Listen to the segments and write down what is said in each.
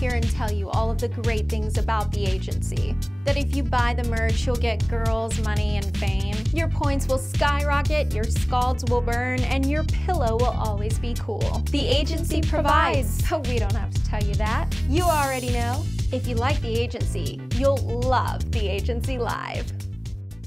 here and tell you all of the great things about the agency. That if you buy the merch, you'll get girls, money, and fame. Your points will skyrocket, your scalds will burn, and your pillow will always be cool. The agency provides, so we don't have to tell you that. You already know. If you like the agency, you'll love the agency live.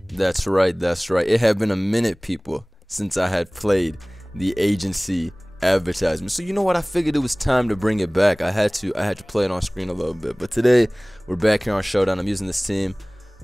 That's right, that's right. It had been a minute, people, since I had played the agency advertisement. So you know what? I figured it was time to bring it back. I had to I had to play it on screen a little bit. But today we're back here on Showdown. I'm using this team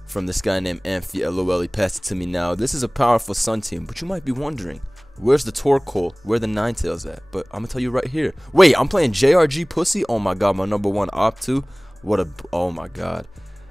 from this guy named Amphi LOL. He passed it to me now. This is a powerful Sun team, but you might be wondering, where's the Torkoal? Where the Ninetales at? But I'm gonna tell you right here. Wait, I'm playing JRG Pussy? Oh my god, my number one op too. What a oh my god.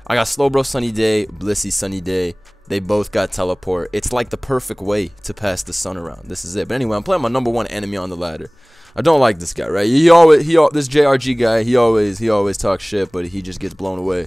I got Slowbro Sunny Day, Blissey Sunny Day. They both got teleport. It's like the perfect way to pass the sun around. This is it. But anyway, I'm playing my number one enemy on the ladder. I don't like this guy, right? He always he this JRG guy. He always he always talks shit, but he just gets blown away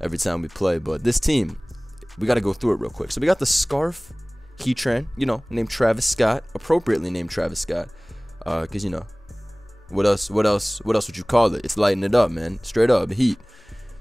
every time we play. But this team, we got to go through it real quick. So we got the Scarf Heatran, you know, named Travis Scott, appropriately named Travis Scott, uh, cause you know, what else? What else? What else would you call it? It's lighting it up, man. Straight up heat.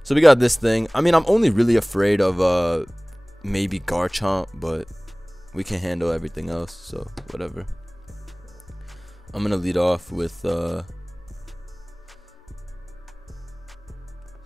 So we got this thing. I mean, I'm only really afraid of uh maybe Garchomp, but we can handle everything else, so whatever. I'm gonna lead off with uh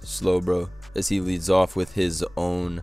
Slowbro as he leads off with his own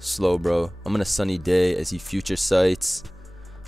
Slowbro. I'm gonna Sunny Day as he future sights.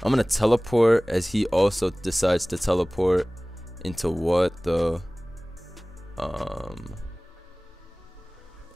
I'm gonna teleport as he also decides to teleport into what the um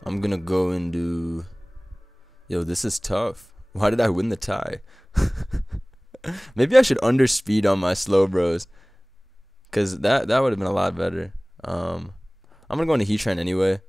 I'm gonna go into Yo, this is tough. Why did I win the tie? Maybe I should underspeed on my Slowbros. Cause that that would have been a lot better. Um I'm gonna go into Heatran anyway.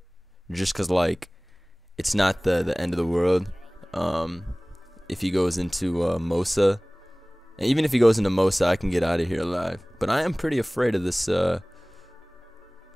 Just cause like it's not the the end of the world. Um if he goes into uh, Mosa. And even if he goes into Mosa, I can get out of here alive. But I am pretty afraid of this uh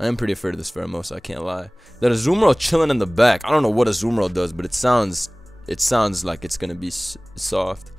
I am pretty afraid of this Pheromosa, I can't lie. That Azumarill chilling in the back. I don't know what Azumarill does, but it sounds it sounds like it's gonna be soft.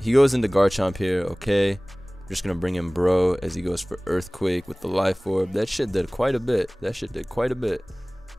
He goes into Garchomp here, okay. Just gonna bring in Bro as he goes for Earthquake with the Life Orb. That shit did quite a bit. That shit did quite a bit.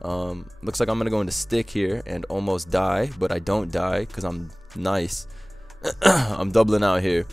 Um, looks like I'm gonna go into Stick here and almost die, but I don't die because I'm nice. I'm doubling out here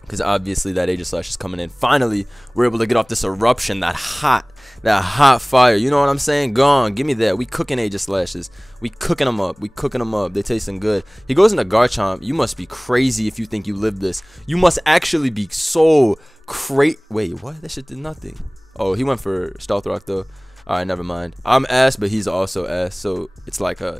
because obviously that Aegislash is coming in. Finally, we're able to get off this eruption, that hot, that hot fire. You know what I'm saying? Gone. Give me that. We cooking Aegislashes. We cooking them up. We cooking them up. They tasting good. He goes into Garchomp. You must be crazy if you think you live this. You must actually be so crazy. Wait, what? That shit did nothing. Oh, he went for Stealth Rock though. All right, never mind. I'm ass, but he's also ass, so it's like a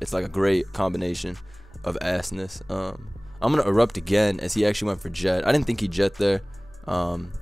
it's like a great combination of assness. Um, I'm gonna erupt again as he actually went for jet. I didn't think he'd jet there. Um,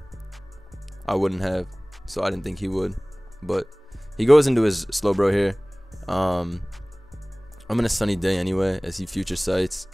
I wouldn't have, so I didn't think he would. But he goes into his Slowbro here. Um, I'm in a sunny day anyway as he future sights.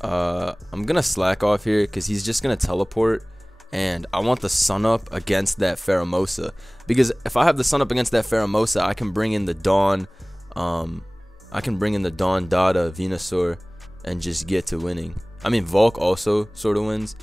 Uh, I'm gonna slack off here because he's just gonna teleport. And I want the sun up against that Pheromosa. Because if I have the sun up against that Pheromosa, I can bring in the Dawn. Um, I can bring in the Dawn Dada Venusaur and just get to winning. I mean, Volk also sort of wins.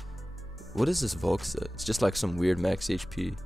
What is this Volk set? It's just like some weird max HP.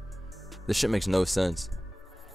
This shit makes no sense.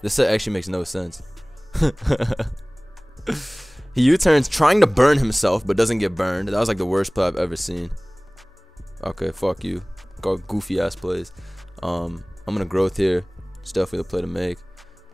This set actually makes no sense. he U-turns trying to burn himself, but doesn't get burned. That was like the worst play I've ever seen. Okay, fuck you. Got goofy ass plays. Um, I'm gonna growth here. It's definitely the play to make.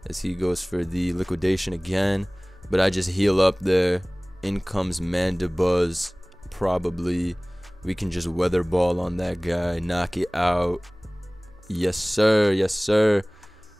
As he goes for the liquidation again. But I just heal up there. In comes Mandibuzz. Probably. We can just weather ball on that guy. Knock it out. Yes, sir. Yes, sir.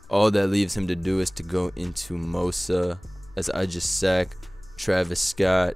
All that leaves him to do is to go into Mosa as I just sack Travis Scott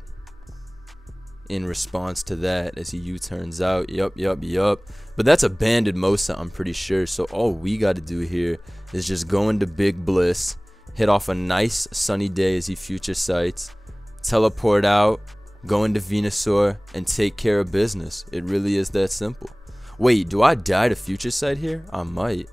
in response to that as he U-turns out. Yup, yup, yup. But that's a banded Mosa, I'm pretty sure. So all we got to do here is just go into Big Bliss, hit off a nice sunny day as he future sights, teleport out, go into Venusaur, and take care of business. It really is that simple. Wait, do I die to future sight here? I might.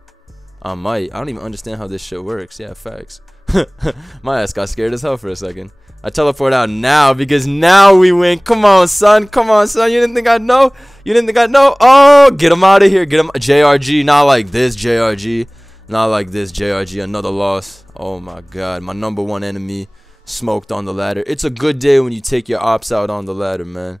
Um, I might. I don't even understand how this shit works. Yeah, facts. My ass got scared as hell for a second. I teleport out now because now we win. Come on, son. Come on, son. You didn't think I'd know? You didn't think I'd know? Oh, get him out of here. Get him. JRG. Not like this, JRG. Not like this, JRG. Another loss. Oh my god. My number one enemy smoked on the ladder. It's a good day when you take your ops out on the ladder, man.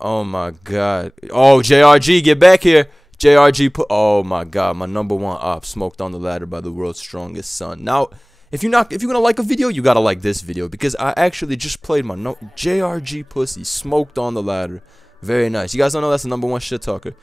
Oh my god. Oh, JRG, get back here. JRG put Oh my god, my number one op smoked on the ladder by the world's strongest son. Now, if you're not if you're gonna like a video, you gotta like this video because I actually just played my no JRG pussy smoked on the ladder. Very nice. You guys don't know that's the number one shit talker.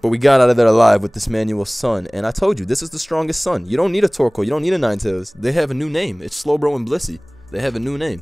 But we got out of there alive with this manual sun. And I told you, this is the strongest sun. You don't need a Torkoal. You don't need a Ninetales. They have a new name. It's Slowbro and Blissey. They have a new name.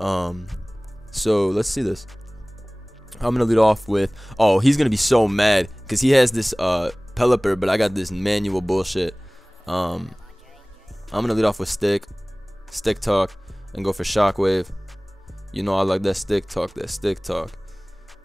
Um, so let's see this. I'm gonna lead off with. Oh, he's gonna be so mad because he has this uh Pelipper, but I got this manual bullshit. Um, I'm gonna lead off with Stick, Stick Talk, and go for Shockwave. You know I like that Stick Talk, that Stick Talk.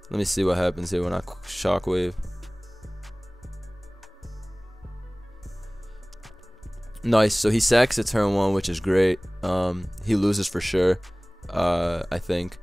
Let me see what happens here when I Shockwave. Nice. So he sacks at turn one, which is great. Um, he loses for sure. Uh, I think.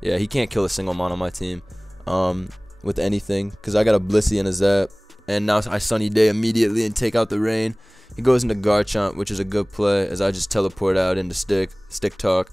Yeah, he can't kill a single mon on my team. Um, with anything, cause I got a Blissey and a Zap, and now I Sunny Day immediately and take out the rain. He goes into Garchomp, which is a good play, as I just teleport out into Stick, Stick Talk.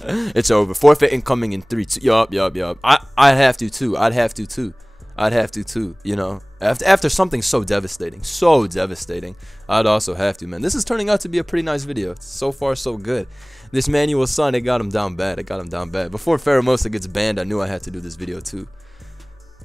it's over. Forfeit incoming in three. Two. Yup, yup, yup. I I'd have to too. I'd have to too. I'd have to too. You know, after after something so devastating, so devastating, I'd also have to. Man, this is turning out to be a pretty nice video. So far, so good. This manual sun, it got him down bad. It got him down bad. Before Pheromosa gets banned, I knew I had to do this video too.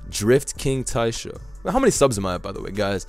Drift King Taisho. How many subs am I at, by the way, guys?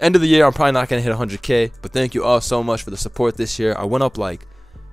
End of the year, I'm probably not gonna hit 100k, but thank you all so much for the support this year. I went up like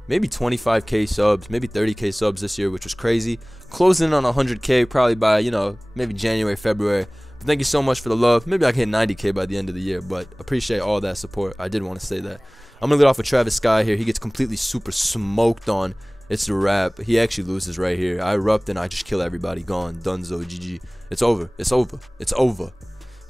maybe 25k subs, maybe 30k subs this year, which was crazy. Closing on 100k probably by, you know, maybe January, February. But thank you so much for the love. Maybe I can hit 90k by the end of the year, but appreciate all that support. I did want to say that. I'm to lead off with Travis Sky here. He gets completely super smoked on. It's the wrap. He actually loses right here. I erupt and I just kill everybody. Gone. Dunzo. GG. It's over. It's over. It's over.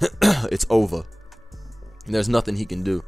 it's over. There's nothing he can do.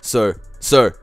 Sir. Sir.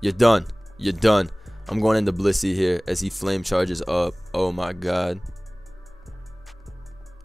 You're done. You're done. I'm going into Blissey here as he flame charges up. Oh my god.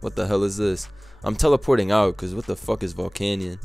What the hell is this? I'm teleporting out because what the fuck is Volcanion?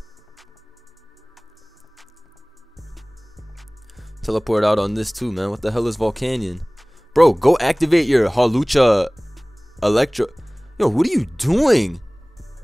Teleport out on this too, man. What the hell is Volcanion? Bro, go activate your Hawlucha Electro. Yo, what are you doing?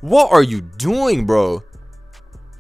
What are you doing, bro?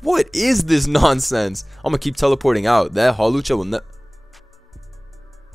What is this nonsense? I'm gonna keep teleporting out. That Hawlucha will not.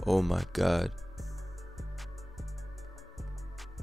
Oh my god.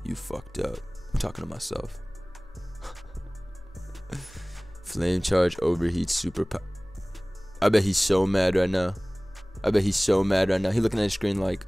You fucked up. I'm talking to myself. Flame charge overheat super power. I bet he's so mad right now. I bet he's so mad right now. He looking at the screen like,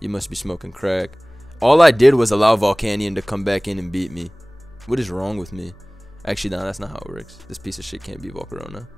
you must be smoking crack. All I did was allow Volcanion to come back in and beat me. What is wrong with me? Actually, no, that's not how it works. This piece of shit can't be Volcarona.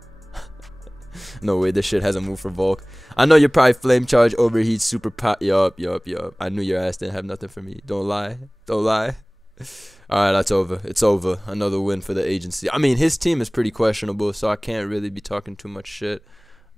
No way, this shit hasn't moved for Volk. I know you're probably flame charge, overheat, super pot. Yup, yup, yup. I knew your ass didn't have nothing for me. Don't lie. Don't lie. Alright, that's over. It's over. Another win for the agency. I mean, his team is pretty questionable, so I can't really be talking too much shit.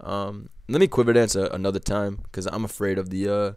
Um, let me quiver dance a, another time, because I'm afraid of the uh,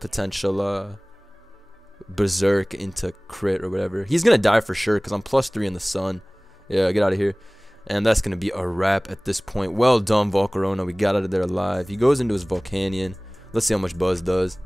potential uh, berserk into crit or whatever. He's going to die for sure, because I'm plus three in the sun. Yeah, get out of here. And that's going to be a wrap at this point. Well done, Volcarona. We got out of there alive. He goes into his Volcanion. Let's see how much Buzz does.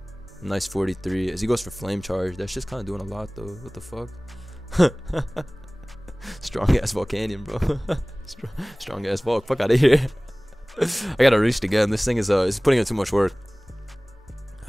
Nice 43. As he goes for Flame Charge. That's just kind of doing a lot, though. What the fuck? strong ass Volcanion, bro. strong, ass Volk. Fuck out of here. I gotta reach again. This thing is uh, is putting in too much work.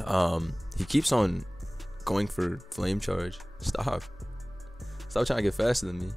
Um, he keeps on going for Flame Charge. Stop. Stop trying to get faster than me.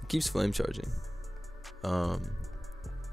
He keeps Flame Charging. Um,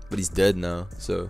but he's dead now, so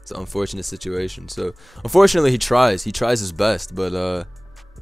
it's an unfortunate situation. So unfortunately, he tries. He tries his best, but uh,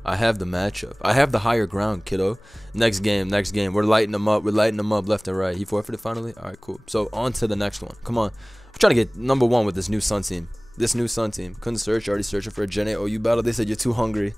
I have the matchup. I have the higher ground, kiddo. Next game, next game. We're lighting them up. We're lighting them up left and right. He forfeited finally. All right, cool. So on to the next one. Come on. I'm trying to get number one with this new Sun team. This new Sun team. Couldn't search. Already searching for a Gen 8 OU battle. They said you're too hungry.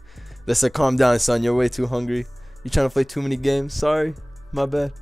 They said calm down, son. You're way too hungry. You trying to play too many games? Sorry, my bad.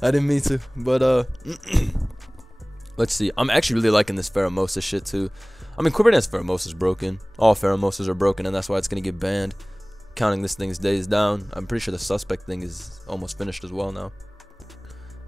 I didn't mean to, but uh. Let's see. I'm actually really liking this Pheromosa shit too. I mean, Pheromosa is broken. All Pheromosas are broken, and that's why it's gonna get banned. Counting this thing's days down. I'm pretty sure the suspect thing is almost finished as well now.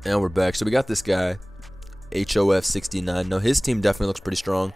And we're back. So we got this guy, HOF 69. No, his team definitely looks pretty strong.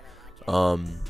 Um,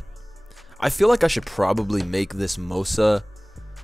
I feel like I should probably make this Mosa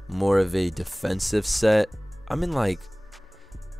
more of a defensive set. I mean, like,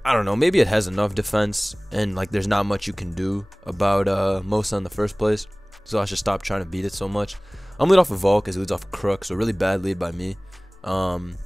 I don't know. Maybe it has enough defense, and like, there's not much you can do about uh, Mosa in the first place. So I should stop trying to beat it so much. I'm lead off of Volk as he leads off Crook, so really bad lead by me. Um,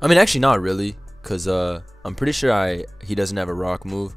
I mean, actually, not really, cause uh, I'm pretty sure I he doesn't have a rock move.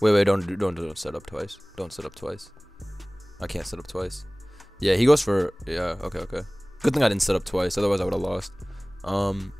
Wait, wait, don't don't don't set up twice. Don't set up twice. I can't set up twice. Yeah, he goes for yeah. Okay, okay. Good thing I didn't set up twice, otherwise I would have lost. Um,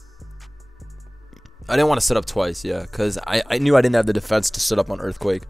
I didn't want to set up twice, yeah, cause I I knew I didn't have the defense to set up on Earthquake.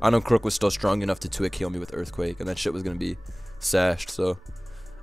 I know Crook was still strong enough to 2 kill me with Earthquake, and that shit was gonna be sashed, so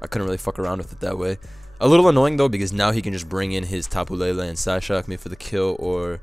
I couldn't really fuck around with it that way. A little annoying though because now he can just bring in his Tapu Lele and Psyshock me for the kill or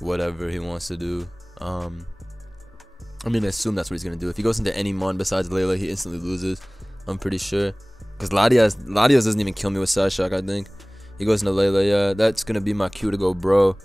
whatever he wants to do. Um, I mean, I assume that's what he's gonna do. If he goes into any mon besides Lele, he instantly loses. I'm pretty sure. Because Latias, Latias doesn't even kill me with Psyshock. I think he goes into Lele. Yeah, that's gonna be my cue to go, bro,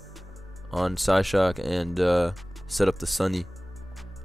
on Psyshock and uh, set up the Sunny.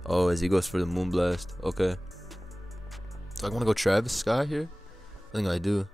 Oh, as he goes for the Moonblast. Okay. So I want to go Travis Scott here. I think I do.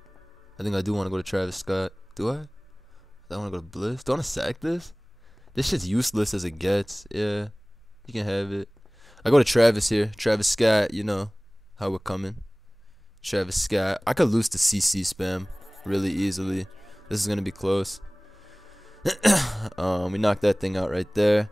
I think I do want to go to Travis Scott. Do I? I want to go to Bliss. Do I want to sack this? This shit's useless as it gets. Yeah, you can have it. I go to Travis here. Travis Scott, you know how we're coming. Travis Scott. I could lose to CC spam really easily. This is gonna be close. um, we knocked that thing out right there.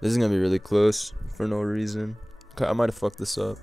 This is gonna be really close for no reason. I might have fucked this up.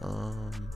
Um.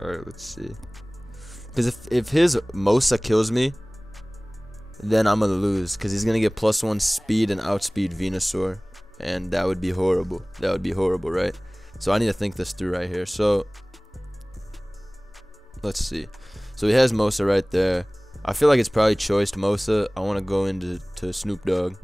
All right, let's see. Because if if his Mosa kills me, then I'm gonna lose. Because he's gonna get plus one speed and outspeed Venusaur, and that would be horrible. That would be horrible, right? So I need to think this through right here. So let's see. So he has Mosa right there. I feel like it's probably choice Mosa. I want to go into to Snoop Dogg.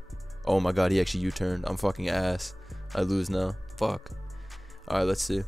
Oh my god, he actually U-turned. I'm fucking ass. I lose now. Fuck. Alright, let's see.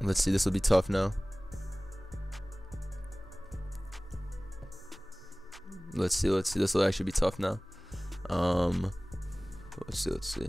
Let's see, this will be tough now. Let's see, let's see. This will actually be tough now. Um let's see, let's see.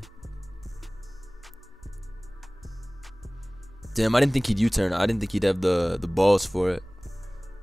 Damn, I didn't think he'd U-turn. I didn't think he'd have the the balls for it.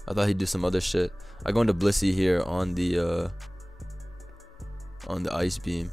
I thought he'd do some other shit. I go into Blissey here on the uh on the ice beam.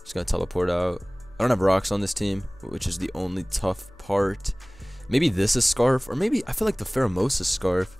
Just gonna teleport out. I don't have rocks on this team, which is the only tough part. Maybe this is Scarf, or maybe I feel like the Pheromosa Scarf.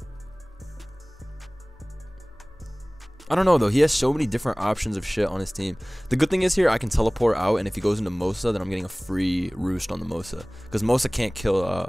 I don't know though. He has so many different options of shit on his team. The good thing is here I can teleport out, and if he goes into Mosa, then I'm getting a free roost on the Mosa because Mosa can't kill. Uh,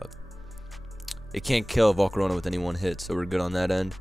it can't kill Volcarona with any one hit, so we're good on that end.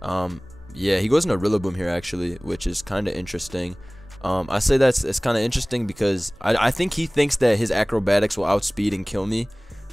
Um, yeah, he goes into Rillaboom here actually, which is kind of interesting. Um, I say that's it's kind of interesting because I, I think he thinks that his acrobatics will outspeed and kill me,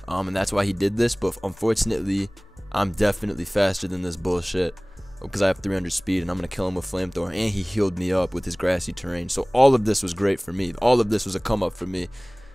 um, and that's why he did this. But unfortunately, I'm definitely faster than this bullshit because I have 300 speed and I'm gonna kill him with flamethrower. And he healed me up with his grassy terrain. So all of this was great for me. All of this was a come up for me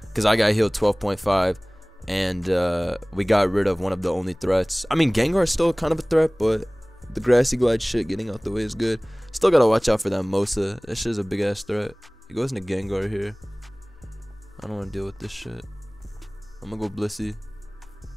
because I got healed 12.5 and uh, we got rid of one of the only threats. I mean, Gengar is still kind of a threat, but the grassy glide shit getting out the way is good. Still gotta watch out for that Mosa. That shit's a big ass threat. He goes into Gengar here. I don't want to deal with this shit. I'm gonna go Blissey.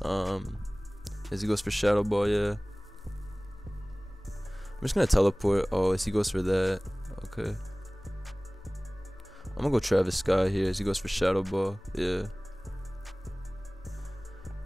Um, as he goes for Shadow Ball, yeah. I'm just gonna teleport. Oh, as he goes for that. Okay. I'm gonna go Travis Scott here as he goes for Shadow Ball. Yeah.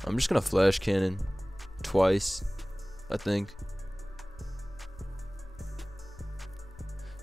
I'm just gonna Flash Cannon twice, I think.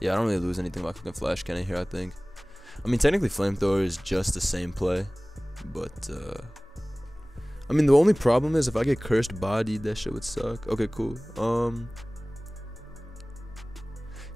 Yeah, I don't really lose anything by fucking Flash Cannon here, I think. I mean, technically Flamethrower is just the same play. But, uh... I mean, the only problem is if I get Cursed Bodied, that shit would suck. Okay, cool. Um...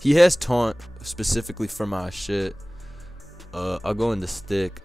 He has Taunt specifically for my shit. Uh, I'll go in the Stick.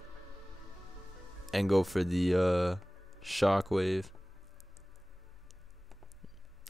And go for the, uh... Shockwave.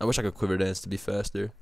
I wish I could Quiver Dance to be faster.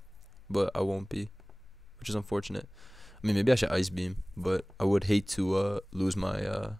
But I won't be which is unfortunate. I mean, maybe I should ice beam, but I would hate to uh, lose my uh,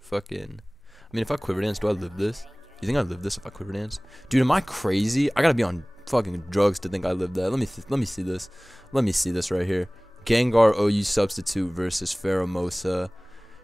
fucking. I mean, if I quiver dance, do I live this? You think I live this if I quiver dance? Dude, am I crazy? I gotta be on fucking drugs to think I lived that. Let me let me see this. Let me see this right here. Gengar OU substitute versus Pheromosa.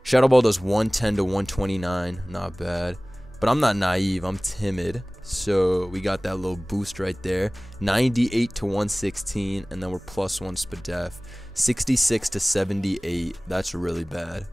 Shadow Ball does 110 to 129. Not bad. But I'm not naive. I'm timid. So we got that little boost right there. 98 to 116. And then we're plus one Spadef. 66 to 78. That's really bad.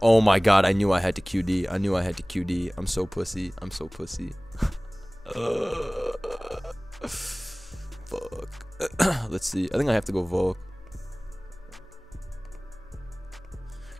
Oh my god. I knew I had to QD. I knew I had to QD. I'm so pussy. I'm so pussy. uh, fuck. Let's see. I think I have to go Volk.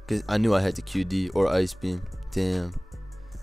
Cause I knew I had to QD or Ice Beam. Damn.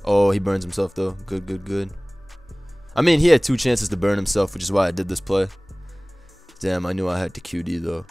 Oh, he burns himself though. Good, good, good. I mean, he had two chances to burn himself, which is why I did this play. Damn, I knew I had to QD though.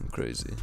I'm crazy.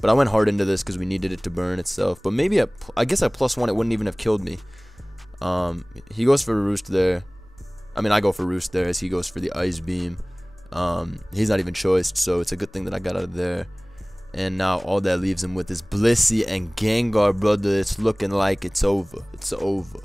But I went hard into this because we needed it to burn itself. But maybe at, I guess at plus one, it wouldn't even have killed me. Um, he goes for a roost there. I mean, I go for roost there as he goes for the ice beam. Um, he's not even choiced, so it's a good thing that I got out of there. And now all that leaves him with is Blissey and Gengar, brother. It's looking like it's over. It's over.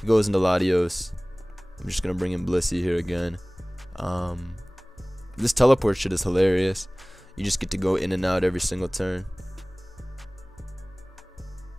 He goes into Latios. I'm just going to bring in Blissey here again. Um, this teleport shit is hilarious. You just get to go in and out every single turn.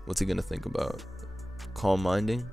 What's he going to think about? Calm Minding?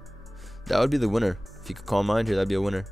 That would be the winner. If he could Calm Mind here, that'd be a winner.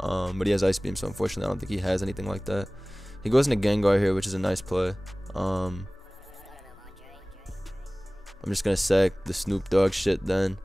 Um, but he has Ice Beam, so unfortunately I don't think he has anything like that. He goes into Gengar here, which is a nice play. Um, I'm just gonna sack the Snoop Dogg shit then,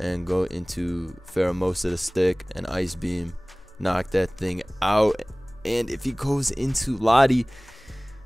and go into Pheromosa the stick and Ice Beam, knock that thing out. And if he goes into Lottie,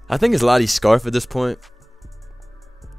I think it's Lottie's scarf at this point.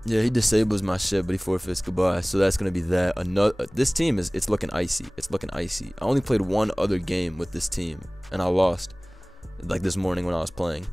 Yeah, he disables my shit, but he forfeits goodbye. So that's gonna be that. Another. This team is it's looking icy. It's looking icy. I only played one other game with this team, and I lost. Like this morning when I was playing.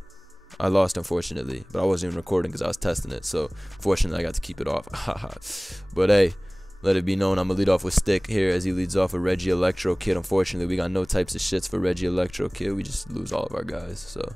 I lost, unfortunately, but I wasn't even recording because I was testing it. So, fortunately, I got to keep it off. but hey, let it be known I'm to lead off with Stick here as he leads off with Reggie Electro Kid. Unfortunately, we got no types of shits for Reggie Electro Kid. We just lose all of our guys. So,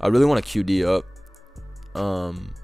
I really want to QD up. Um,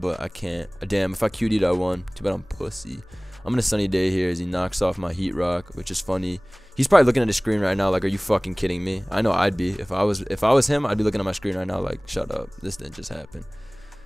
but I can't. Damn, if I QD'd, I won. Too bad I'm pussy. I'm in a sunny day here as he knocks off my heat rock, which is funny. He's probably looking at his screen right now like, are you fucking kidding me? I know I'd be. If I was if I was him, I'd be looking at my screen right now like, shut up. This didn't just happen.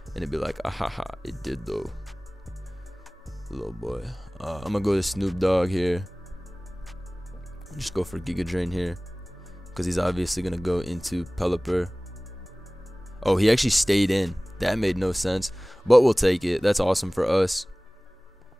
And it'd be like, ah ha ha, it did though. Little boy. Uh, I'm gonna go to Snoop Dogg here. Just go for Giga Drain here. Because he's obviously gonna go into Pelipper. Oh, he actually stayed in. That made no sense. But we'll take it. That's awesome for us.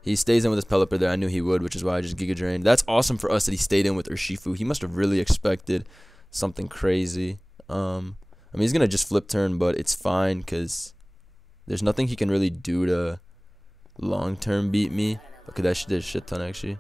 He stays in with his Pelipper there. I knew he would, which is why I just Giga Drained. That's awesome for us that he stayed in with Urshifu. He must have really expected something crazy. Um, I mean, he's going to just flip turn, but it's fine because there's nothing he can really do to long-term beat me. Okay, that shit did a shit ton, actually.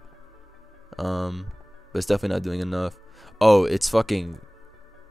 Um, but it's definitely not doing enough. Oh, it's fucking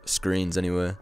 screens anyway.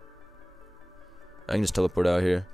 I can just teleport out here.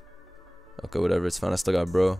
Okay, whatever. It's fine. I still got bro.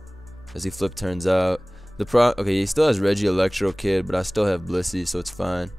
As he flip turns out. The pro okay, he still has Reggie Electro Kid, but I still have Blissey, so it's fine.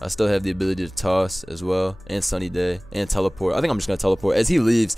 I still have the ability to toss as well, and Sunny Day, and teleport. I think I'm just gonna teleport as he leaves.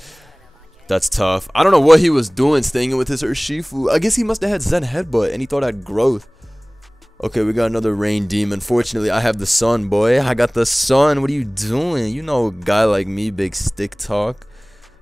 That's tough. I don't know what he was doing staying with his Urshifu. I guess he must have had Zen Headbutt, and he thought I had growth. Okay, we got another Rain Demon. Fortunately, I have the sun, boy. I got the sun. What are you doing? You know, a guy like me, big stick talk.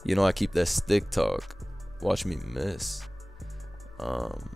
You know, I keep that stick talk. Watch me miss. Um,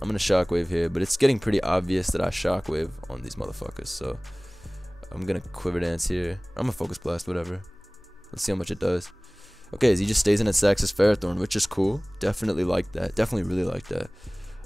I'm gonna shockwave here, but it's getting pretty obvious that I shockwave on these motherfuckers. So I'm gonna quiver dance here. I'm gonna focus blast, whatever. Let's see how much it does. Okay, he just stays in its Sax's Ferrothorn, which is cool. Definitely like that. Definitely really like that.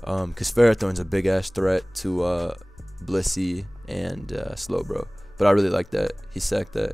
Um, because Ferrothorn's a big ass threat to uh Blissey and uh, Slowbro. But I really like that. He sacked that.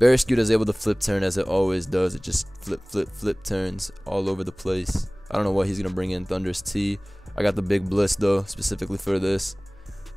Barraskewda is able to flip turn as it always does. It just flip, flip, flip turns all over the place. I don't know what he's gonna bring in. Thundurus T. I got the big bliss though, specifically for this.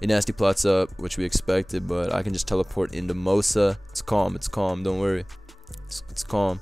A nasty plots up, which we expected, but I can just teleport into Mosa. It's calm. It's calm. Don't worry. It's, it's calm.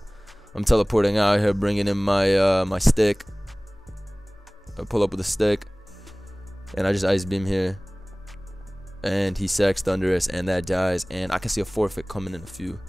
I'm teleporting out here, bringing in my uh, my stick. I pull up with a stick, and I just ice beam here. And he sacks Thundurus, and that dies. And I can see a forfeit coming in a few.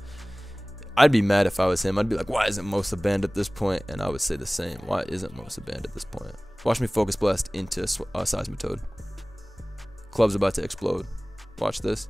I'd be mad if I was him. I'd be like, why isn't Mosa banned at this point? And I would say the same. Why isn't Mosa banned at this point? Watch me focus blast into uh, Seismitoad. Club's about to explode. Watch this.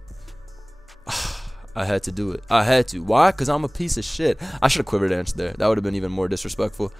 I had to do it. I had to. Why? Because I'm a piece of shit. I should have quiver danced there. That would have been even more disrespectful.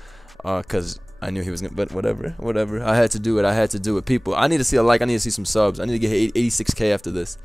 Because uh, I knew he was going to. But whatever. Whatever. I had to do it. I had to do it. People, I need to see a like. I need to see some subs. I need to get 86k after this.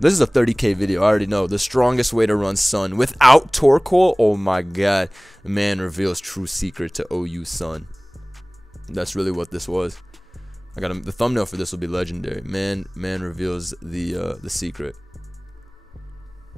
This is a 30k video. I already know. The strongest way to run Sun without Torkoal. Oh my god. Man reveals true secret to OU Sun. That's really what this was. I got the thumbnail for this will be legendary. Man, man reveals the uh, the secret.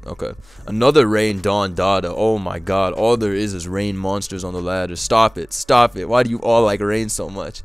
Okay. Another Rain Dawn Dada. Oh my god. All there is is rain monsters on the ladder. Stop it. Stop it. Why do you all like rain so much?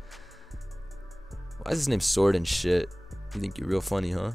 Why is his name Sword and shit? You think you're real funny, huh?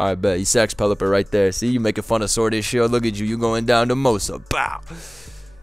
Alright, bet. He sacks Pelipper right there. See, you making fun of Sword Shield. Look at you. You going down to Mosa. Bow.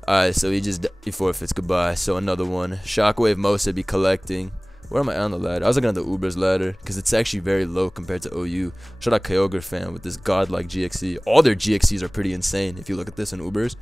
Alright, so he just he forfeits goodbye. So another one. Shockwave Mosa be collecting. Where am I on the ladder? I was looking at the Uber's ladder because it's actually very low compared to OU. Shout out Kyogre fan with this godlike GXE. All their GXEs are pretty insane if you look at this in Ubers.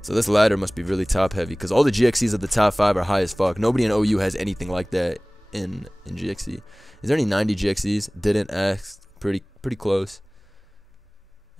So this ladder must be really top heavy because all the GXEs of the top five are high as fuck. Nobody in OU has anything like that in in GXE. Is there any 90 GXEs? Didn't ask. Pretty pretty close.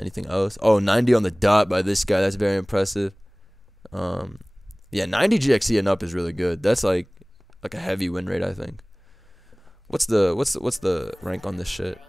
Anything else? Oh, 90 on the dot by this guy. That's very impressive. Um, yeah, 90 GXE and up is really good. That's like like a heavy win rate, I think. What's the what's the, what's the rank on this shit?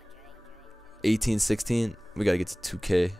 18, 16. We gotta get to 2K.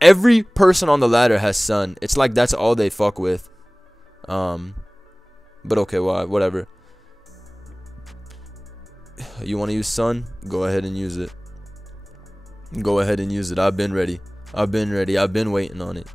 Every person on the ladder has Sun. It's like that's all they fuck with. Um, but okay, well, whatever. You want to use Sun? Go ahead and use it. Go ahead and use it. I've been ready. I've been ready. I've been waiting on it.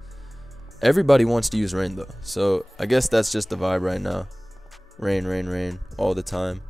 Everybody wants to use rain though, so I guess that's just the vibe right now. Rain, rain, rain, all the time.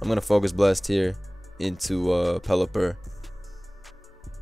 I'm gonna focus blast here into uh, Pelipper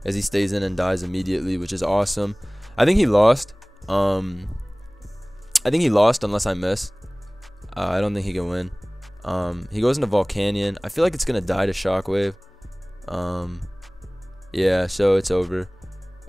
as he stays in and dies immediately, which is awesome. I think he lost. Um, I think he lost unless I miss. Uh, I don't think he can win. Um, he goes into Volcanion. I feel like it's gonna die to Shockwave. Um, yeah, so it's over.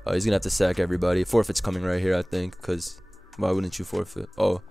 Uh, he's gonna have to sack everybody. Forfeit's coming right here, I think, because why wouldn't you forfeit? Oh,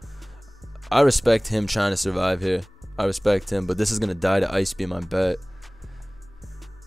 I respect him trying to survive here. I respect him, but this is gonna die to Ice Beam, I bet.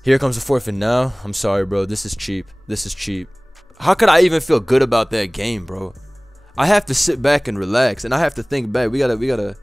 Here comes the forfeit now. I'm sorry, bro. This is cheap. This is cheap. How could I even feel good about that game, bro? I have to sit back and relax, and I have to think back. We gotta, we gotta,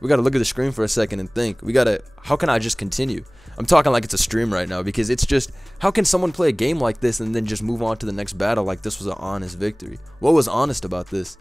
we gotta look at the screen for a second and think. We gotta. How can I just continue? I'm talking like it's a stream right now because it's just how can someone play a game like this and then just move on to the next battle like this was an honest victory? What was honest about this?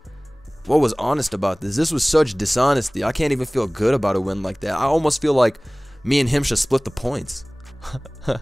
What was honest about this? This was such dishonesty. I can't even feel good about a win like that. I almost feel like me and him should split the points. I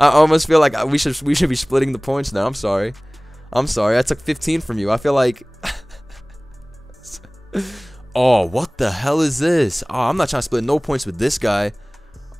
almost feel like we should we should be splitting the points now. I'm sorry. I'm sorry. I took 15 from you. I feel like Oh, what the hell is this? Oh, I'm not trying to split no points with this guy.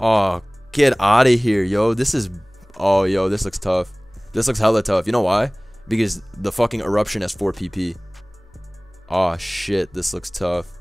Oh, get out of here, yo. This is... Oh, yo, this looks tough. This looks hella tough. You know why? Because the fucking eruption has 4 PP. Oh, shit. This looks tough.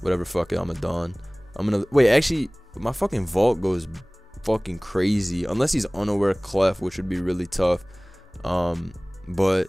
Whatever, fuck it. I'm a Dawn. I'm gonna... Wait, actually, my fucking vault goes fucking crazy. Unless he's unaware Clef, which would be really tough. Um, but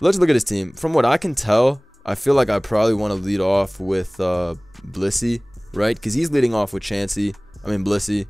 let's look at his team. From what I can tell, I feel like I probably want to lead off with uh, Blissey right? Because he's leading off with Chansey. I mean, Blissey.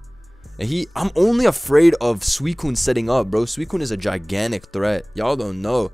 And he, I'm only afraid of Suicune setting up, bro. Suicune is a gigantic threat. Y'all don't know.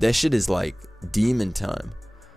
That shit is like demon time.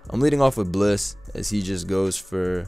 I'm leading off with Bliss as he just goes for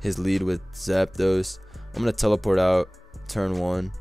his lead with Zapdos. I'm going to teleport out turn one.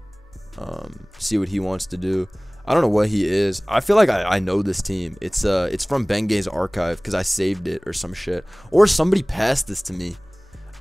Um, see what he wants to do. I don't know what he is. I feel like I, I know this team. It's uh it's from Bengay's archive because I saved it or some shit. Or somebody passed this to me.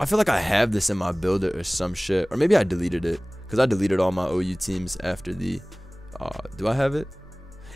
I feel like I have this in my builder or some shit. Or maybe I deleted it. Because I deleted all my OU teams after the... Uh, do I have it?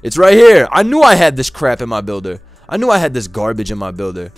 It's right here. I knew I had this crap in my builder. I knew I had this garbage in my builder.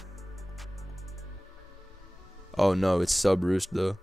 Oh no, it's sub roost though.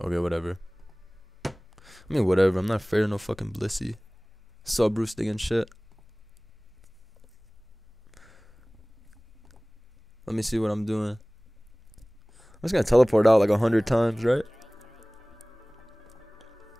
Okay, whatever. I mean, whatever. I'm not afraid of no fucking Blissey. Sub roosting and shit. Let me see what I'm doing. I'm just gonna teleport out like a hundred times, right?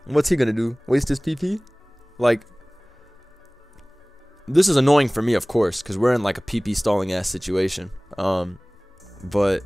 What's he gonna do? Waste his PP? Like, this is annoying for me, of course, because we're in like a PP stalling ass situation. Um, but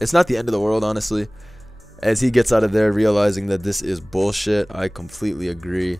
it's not the end of the world, honestly. As he gets out of there, realizing that this is bullshit. I completely agree.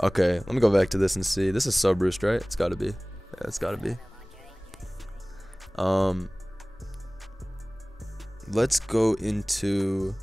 Okay, let me go back to this and see. This is sub roost, right? It's gotta be. Yeah, it's gotta be. Um, let's go into.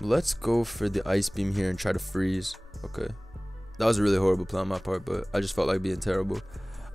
Let's go for the ice beam here and try to freeze. Okay. That was a really horrible play on my part, but I just felt like being terrible.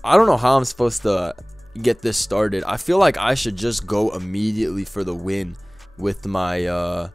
I don't know how I'm supposed to get this started. I feel like I should just go immediately for the win with my uh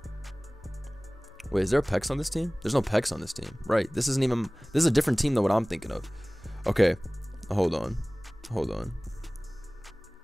Wait, is there a Pex on this team? There's no Pex on this team. Right. This isn't even this is a different team than what I'm thinking of. Okay. Hold on. Hold on.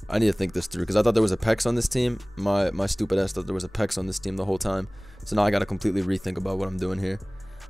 I need to think this through because I thought there was a Pex on this team. My my stupid ass thought there was a Pex on this team the whole time. So now I got to completely rethink about what I'm doing here.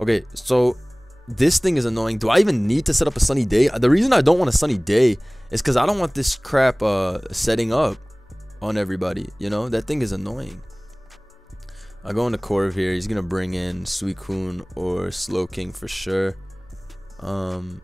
Okay, so this thing is annoying. Do I even need to set up a sunny day? The reason I don't want a sunny day is because I don't want this crap uh, setting up on everybody. You know, that thing is annoying. I go into Corv here. He's going to bring in Suicune or Slowking for sure. Um,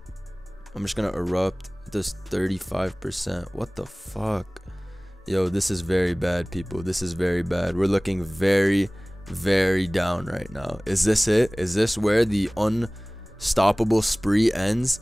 I'm just to erupt. It does 35%. What the fuck? Yo, this is very bad, people. This is very bad. We're looking very very down right now. Is this it? Is this where the unstoppable spree ends?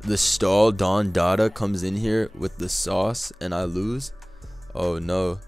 The stall Don Dada comes in here with the sauce and I lose? Oh no.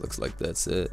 Looks like that's it.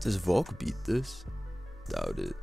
Does Volk beat this? Doubt it.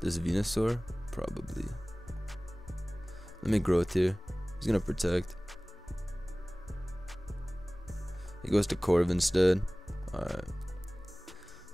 This Venusaur? Probably. Let me growth here. He's gonna protect. He goes to Corv instead. Alright.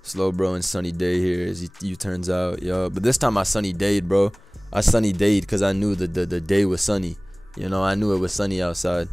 Slowbro and Sunny Day here as he turns out. Yo, but this time I Sunny Dayed, bro. I Sunny Dayed because I knew that the, the day was sunny. You know, I knew it was sunny outside.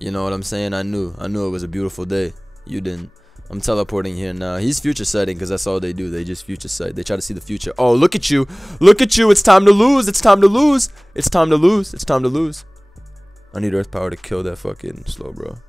You know what I'm saying? I knew. I knew it was a beautiful day. You didn't. I'm teleporting here now. He's future sighting because that's all they do. They just future sight. They try to see the future. Oh, look at you. Look at you. It's time to lose. It's time to lose. It's time to lose. It's time to lose. I need earth power to kill that fucking Slowbro.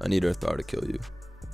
I need Earth Power to kill you.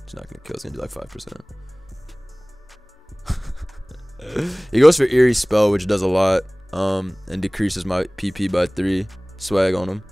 It's not gonna kill. It's gonna do like five percent. he goes for Eerie Spell, which does a lot, um, and decreases my PP by three. Swag on him.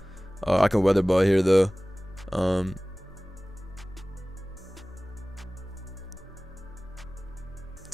Uh, I can Weather Ball here though. Um,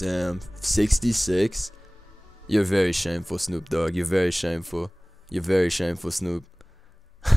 damn, 66. You're very shameful, Snoop Dogg. You're very shameful. You're very shameful, Snoop.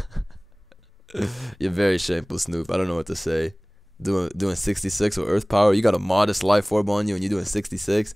You're very shameful, Snoop. I don't know what to say. Doing doing 66 with Earth Power. You got a modest life orb on you, and you're doing 66.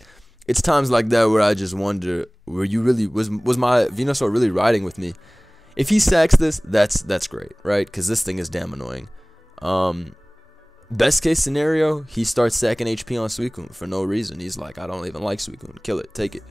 It's times like that where I just wonder, were you really was was my Venusaur really riding with me? If he sacks this, that's that's great, right? Because this thing is damn annoying. Um, best case scenario, he starts sacking HP on Suicune for no reason. He's like, I don't even like Suicune. Kill it, take it.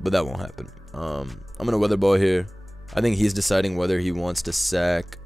But that won't happen. Um, I'm gonna Weather Ball here. I think he's deciding whether he wants to sack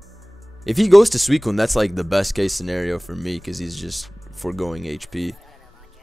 if he goes to Suicune, that's like the best case scenario for me because he's just foregoing HP.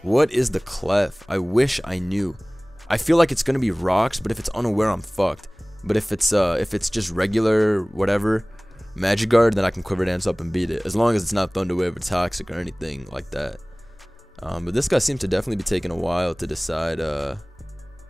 What is the clef? I wish I knew. I feel like it's gonna be rocks, but if it's unaware, I'm fucked. But if it's uh if it's just regular whatever magic guard, then I can quiver dance up and beat it. As long as it's not thunder wave or toxic or anything like that. Um, but this guy seems to definitely be taking a while to decide uh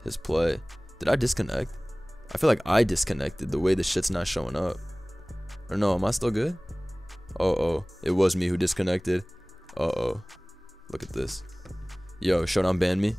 his play. Did I disconnect? I feel like I disconnected the way the shit's not showing up. Or no, am I still good? Uh oh, it was me who disconnected. Uh oh, look at this. Yo, Showdown banned me.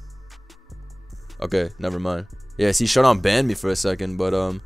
Okay, never mind. Yeah, see, Showdown banned me for a second, but um,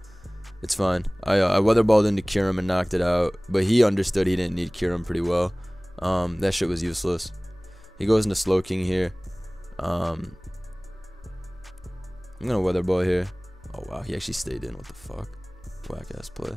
it's fine. I uh, I weatherballed into Kyurem and knocked it out, but he understood he didn't need Kyurem pretty well. Um, that shit was useless. He goes into Slowking here. Um, I'm gonna weatherball here. Oh wow, he actually stayed in. What the fuck? Whack ass play.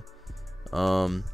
Um,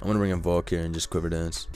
I'm gonna bring in Volk here and just Quiver Dance.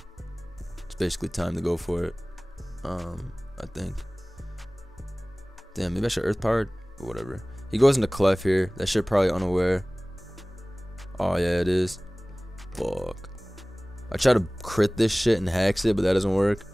It's basically time to go for it. Um, I think. Damn, maybe I should Earth Powered, but whatever. He goes into Clef here. That shit probably unaware. Oh yeah, it is. Fuck. I try to crit this shit and hacks it, but that doesn't work.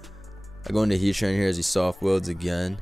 I go into Heatran here as he soft wields again.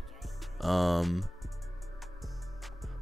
Um,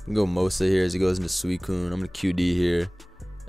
I'm gonna go Mosa here as he goes into Suicune. I'm gonna QD here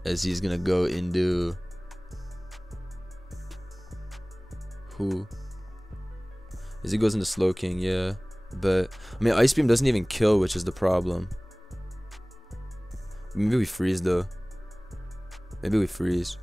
as he's gonna go into who as he goes into Slowking, yeah. But I mean Ice Beam doesn't even kill, which is the problem. Maybe we freeze though. Maybe we freeze.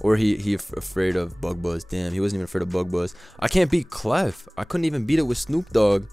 Or he he af- afraid of bug buzz. Damn, he wasn't even afraid of bug buzz. I can't beat Clef. I couldn't even beat it with Snoop Dogg.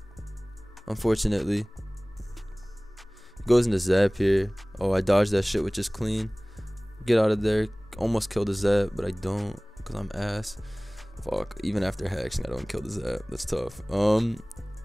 Unfortunately. Goes into Zap here. Oh, I dodged that shit, which is clean. Get out of there. Almost killed the Zap, but I don't because I'm ass. Fuck. Even after hexing, I don't kill the Zap. That's tough. Um,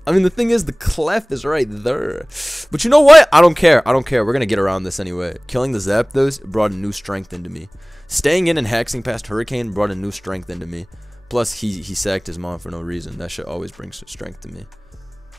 I mean, the thing is, the clef is right there. But you know what? I don't care. I don't care. We're going to get around this anyway. Killing the Zapdos brought a new strength into me. Staying in and hexing past Hurricane brought a new strength into me. Plus, he, he sacked his mom for no reason. That shit always brings strength to me.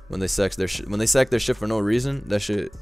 When they sack their when they sack their shit for no reason, that shit,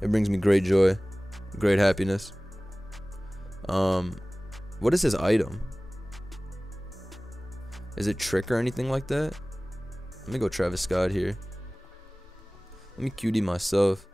it brings me great joy, great happiness. Um, what is his item? Is it trick or anything like that? Let me go Travis Scott here. Let me QD myself.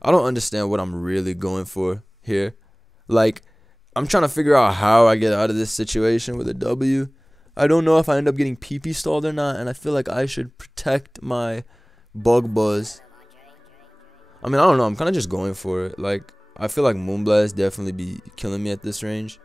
I don't understand what I'm really going for here. Like, I'm trying to figure out how I get out of this situation with a W. I don't know if I end up getting PP stalled or not, and I feel like I should protect my bug buzz. I mean, I don't know. I'm kind of just going for it. Like, I feel like Moonblast definitely be killing me at this range.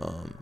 Um,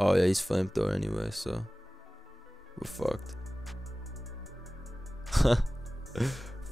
Oh yeah, he's flamethrower anyway, so we're fucked.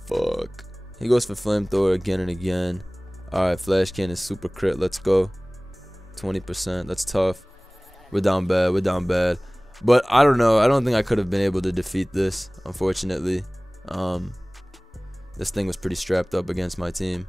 Fuck. He goes for flamethrower again and again. Alright, flash cannon is super crit, let's go. 20%, that's tough. We're down bad, we're down bad. But I don't know, I don't think I could have been able to defeat this, unfortunately. Um this thing was pretty strapped up against my team.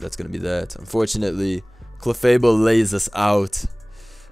That's gonna be that. Unfortunately, Clefable lays us out.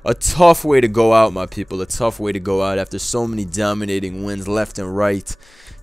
A tough way to go out, my people. A tough way to go out after so many dominating wins left and right.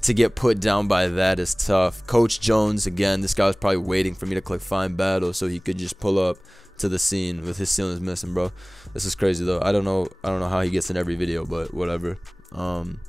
To get put down by that is tough. Coach Jones, again, this guy was probably waiting for me to click find battle so he could just pull up to the scene with his ceilings missing, bro. This is crazy though. I don't know. I don't know how he gets in every video, but whatever. Um,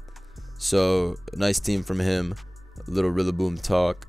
so nice team from him. A little Rillaboom talk,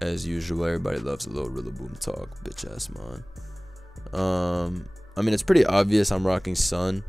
as usual. Everybody loves a little Rillaboom talk, bitch ass man. Um, I mean, it's pretty obvious I'm rocking Sun.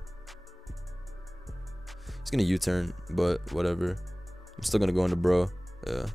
He's gonna U-turn, but whatever. I'm still gonna go into Bro. Yeah.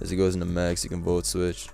As he goes into Max, he can Volt Switch.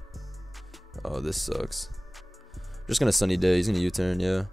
Oh, this sucks. Just gonna Sunny Day. He's gonna U-turn, yeah.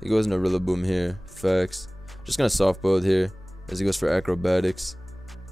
He goes into Rillaboom here. Facts. Just gonna soft both here. As he goes for acrobatics.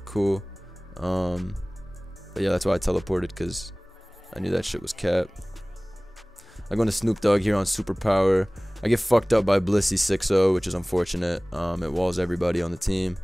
Cool. Um, but yeah, that's why I teleported because I knew that shit was cap. I go into Snoop Dogg here on Superpower. I get fucked up by Blissey 6-0, which is unfortunate. Um, it walls everybody on the team,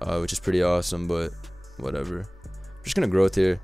uh, which is pretty awesome, but whatever. I'm just gonna growth here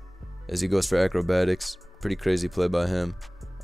as he goes for acrobatics. Pretty crazy play by him.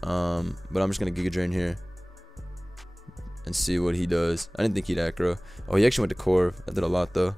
Um, but I'm just gonna Giga Drain here and see what he does. I didn't think he'd acro. Oh, he actually went to Corv. I did a lot though.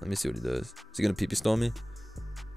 Let me see what he does. Is he gonna PP stall me?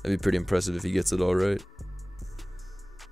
That'd be pretty impressive if he gets it all right.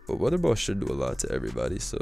But Weather Ball should do a lot to everybody, so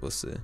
we'll see.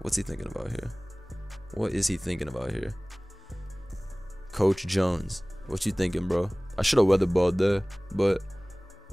What's he thinking about here? What is he thinking about here? Coach Jones, what you thinking, bro? I should have weather balled there, but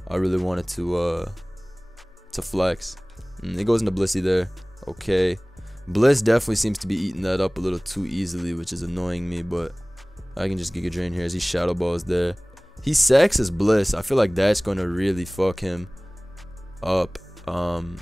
I really wanted to uh to flex. And it goes into Blissey there. Okay. Bliss definitely seems to be eating that up a little too easily, which is annoying me, but I can just Giga Drain here as he Shadow Balls there. He sexes Bliss. I feel like that's going to really fuck him up. Um,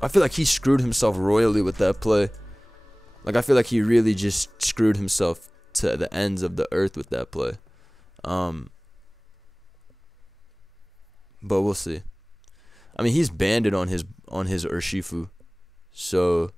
I feel like he screwed himself royally with that play. Like, I feel like he really just screwed himself to the ends of the earth with that play. Um, but we'll see. I mean, he's banded on his on his Urshifu, so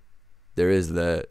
there is that.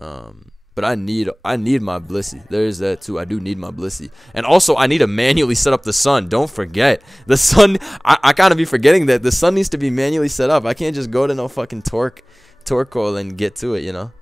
Um, but I need I need my Blissey. There is that too. I do need my Blissey, and also I need to manually set up the sun. Don't forget the sun. I, I gotta be forgetting that the sun needs to be manually set up. I can't just go to no fucking torque Torkoal and get to it. You know.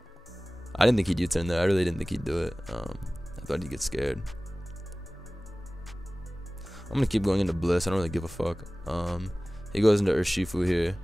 I didn't think he'd U-turn there. I really didn't think he'd do it. Um, I thought he'd get scared. I'm gonna keep going into Bliss. I don't really give a fuck. Um, he goes into Urshifu here.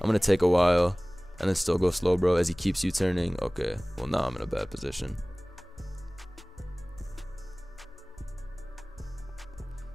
I'm going to take a while and then still go slow, bro, as he keeps U-turning. Okay, well, now I'm in a bad position.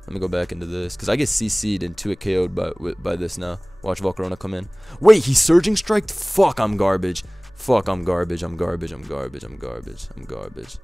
Let me go back into this because I get CC'd and 2 it KO'd by, by this now. Watch Volcarona come in. Wait, he's surging strike? Fuck, I'm garbage. Fuck, I'm garbage. I'm garbage. I'm garbage. I'm garbage. I'm garbage.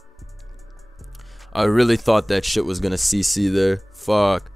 I really thought that shit was going to CC there. Fuck.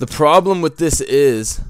The problem with this is.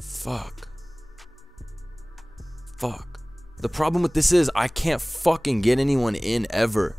Fuck. Fuck. The problem with this is I can't fucking get anyone in ever.